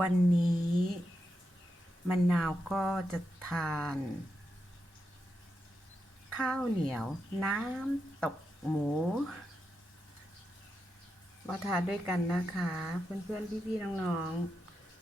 วันนี้มะนาวก็จะทาน ข้าวเหนียว น้ำตกหมู มาทานด้วยกันนะคะ เพื่อนๆ พี่ๆ น้อง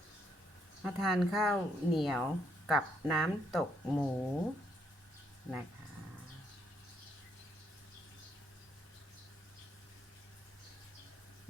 ๆ มาทานข้าวเหนียวกับน้ำตกหมู นะคะ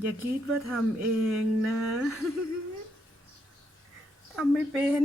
อย่าคิดว่าทำเองนะ ทำไม่เป็น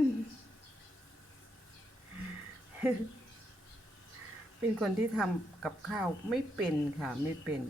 เป็นคนที่ทำกับข้าวไม่เป็นค่ะ ไม่เป็น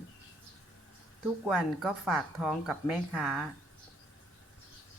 ทุกวันก็ฝากท้องกับแม่ค้า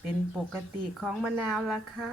เป็นปกติของมะนาวละค่ะ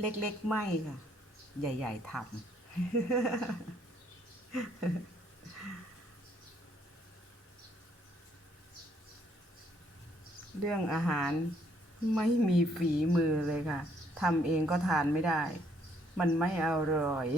เล็กๆไม่ค่ะ ใหญ่ ๆทำ เรื่องอาหารไม่มีฝีมือเลยค่ะทำเองก็ทานไม่ได้ มันไม่อร่อย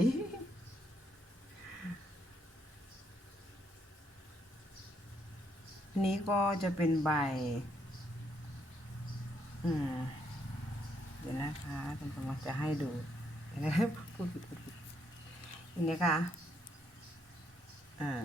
นี้ก็จะเป็นใบ อืม เดี๋ยวนะคะคุณกำลังจะให้ดูเดี๋ยวนะพูดผิดพูดผิดอันนี้ค่ะอ่า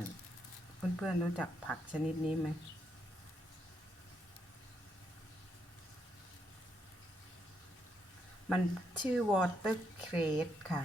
เพื่อนๆรู้จักผักชนิดนี้ไหม มันชื่อ water crate ค่ะ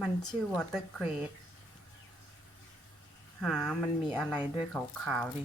มันชื่อ water crate หา มันมีอะไรด้วยขาวๆดิ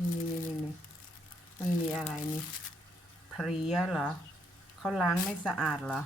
นี่นี่นี่นี่มันมีอะไรนี่เพลียเหรอ เขาล้างไม่สะอาดเหรอ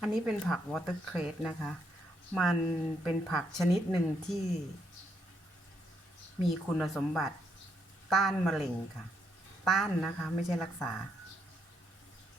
อันนี้เป็นผัก water crate นะคะ มันเป็นผักชนิดหนึ่งที่ มีคุณสมบัติต้านมะเร็งค่ะ ต้านนะคะ ไม่ใช่รักษา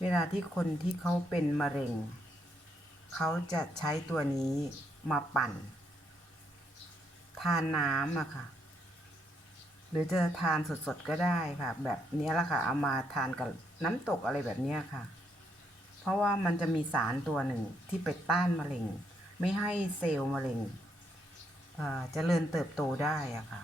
เวลาที่คนที่เขาเป็นมะเร็ง เขาจะใช้ตัวนี้มาปั่น ทานน้ำอะค่ะ หรือจะทานสดๆก็ได้ค่ะ แบบนี้ละค่ะ เอามาทานกับน้ำตกอะไรแบบนี้ค่ะ เพราะว่ามันจะมีสารตัวหนึ่งที่ไปต้านมะเร็ง ไม่ให้เซลล์มะเร็งเอ่อเจริญเติบโตได้อะค่ะ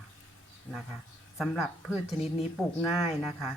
นะคะ สำหรับพืชชนิดนี้ปลูกง่ายนะคะ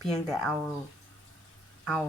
เพียงแต่เอาเอา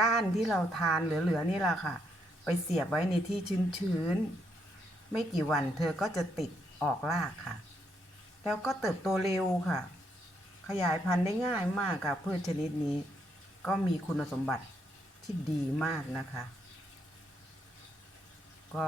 ก้านที่เราทานเหลือๆนี่แหละค่ะ ไปเสียบไว้ในที่ชื้นๆ ไม่กี่วันเธอก็จะติดออกรากค่ะ แล้วก็เติบโตเร็วค่ะ ขยายพันธุ์ได้ง่ายมากค่ะพืชชนิดนี้ ก็มีคุณสมบัติที่ดีมากนะคะ ก็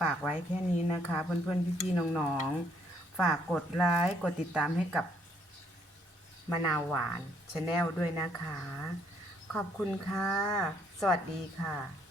ฝากไว้แค่นี้นะคะ เพื่อนๆพี่ๆน้องๆ ฝากกดไลค์กดติดตามให้กับมะนาวหวานชาแนลด้วยนะคะ ขอบคุณค่ะ สวัสดีค่ะ